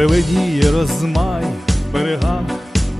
Зеленіє розмай в берегах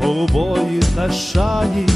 голубої та шані.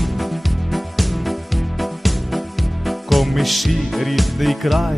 Комиші рідний край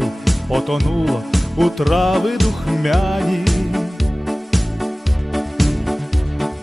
потонуло у трави духмяні.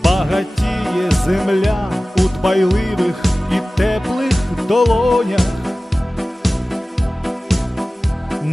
Багатіє земля у дбайливих і теплих долонях.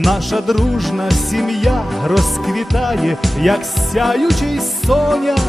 Наша дружна сім'я розквітає, як сяючий сонях.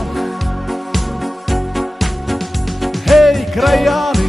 Гей, краяни,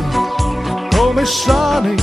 комишани,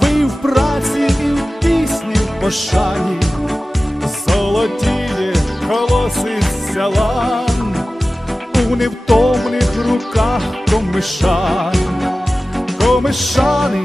ви в праці і в пісні в пошані, золотіє колоси селан, у невтомних руках комишан, комишани,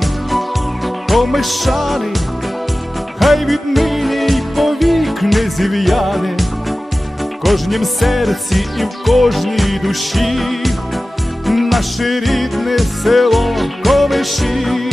комишани, хай віднині й повік не зів'яне, в кожнім серці і в кожній душі наше рідне село комиші.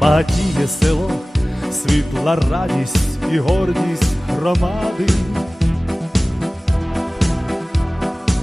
Багатіє село, світла радість і гордість громади.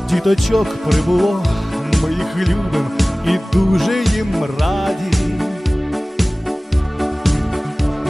Діточок прибуло, ми їх любим і дуже їм раді.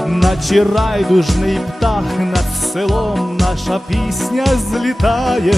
Наче райдужний птах над селом наша пісня злітає,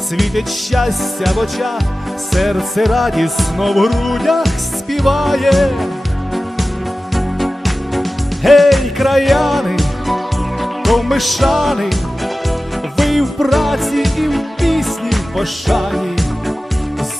світить щастя в очах, серце радісно в грудях співає. Гей, краяни, комишани, праці і в пісні пошані,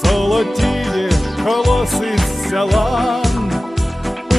золотіє колоси селан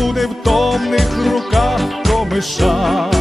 у невтомних руках комишан,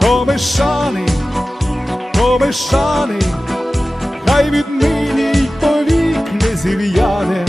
комишани, комишани, хай віднині й повік не зів'яне,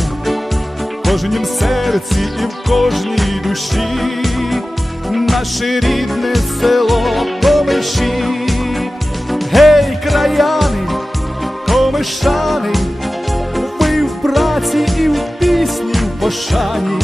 в кожнім серці і в кожній душі, наше рідне село в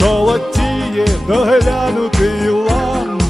золотіє доглянутий лан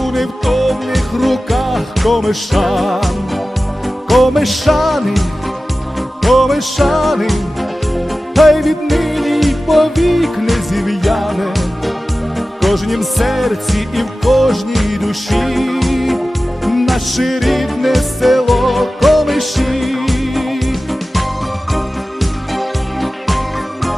у невтомних руках комишан, комишани, комишани, хай віднині й повік не зів'яне, в кожнім серці і в кожній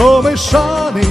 Комишани,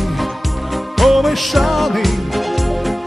комишани,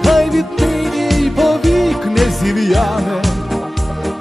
хай віднині й повік не зів'яне,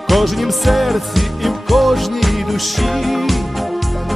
в кожнім серці і в кожній душі,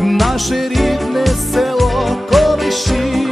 наше рідне село комиші,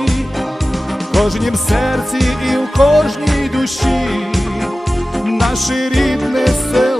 кожнім серці і в кожній душі, наше рідне село.